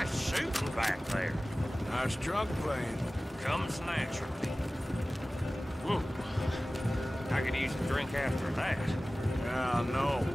Nice shooting back there. Nice drunk playing. Comes naturally. Whew. I could use a drink after that. Yeah, no.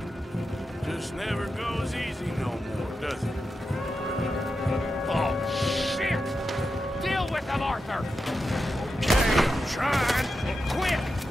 Just never goes easy no more, does it? Oh, shit! Deal with them, Arthur! Okay, I'm trying. Quit!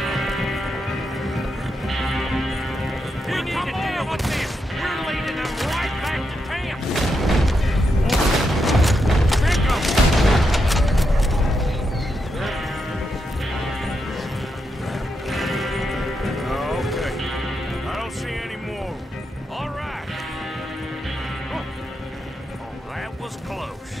Was close.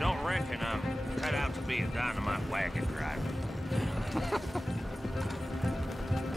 Don't reckon I'm cut out to be a dynamite wagon driver.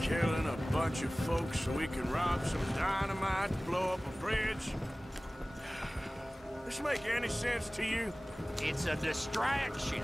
Killing a bunch of folks so we can rob some dynamite, blow up a bridge. This make any sense to you? It's a distraction.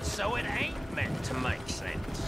So it ain't meant to make sense.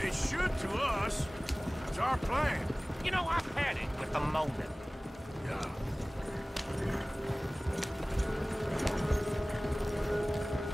It should to us. It's our plan. You know, I've had it with the Mona.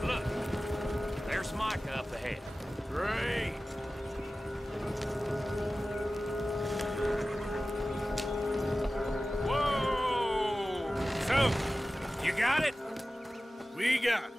Look, there's Micah up ahead. Great. Whoa! So, you got it? We got it.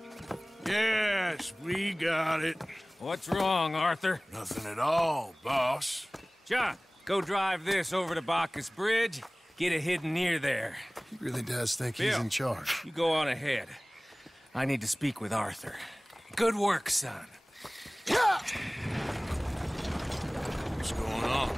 Yes, we got it. What's wrong, Arthur? Nothing at all, boss. John, go drive this over to Bacchus Bridge. Get it hidden near there. He really does think he's in charge. You go on ahead. I need to speak with Arthur. Good work, son. What's going on?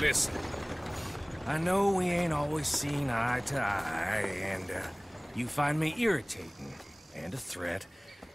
Listen, I know we ain't always seen eye to eye, and uh, you find me irritating and a threat,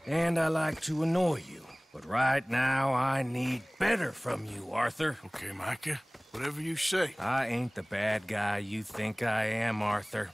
and I like to annoy you. But right now, I need better from you, Arthur. Okay, Micah. Whatever you say. I ain't the bad guy you think I am, Arthur.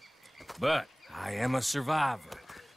But I am a survivor.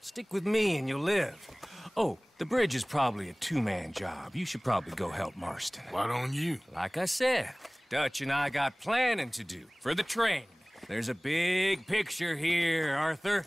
Stick with me and you'll live. Oh, the bridge is probably a two-man job. You should probably go help Marston. Why don't you? Like I said, Dutch and I got planning to do for the train. There's a big picture here, Arthur.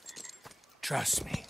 Trust me.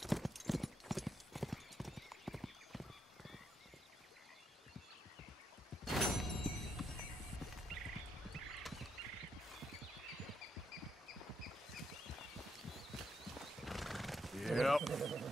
Yep.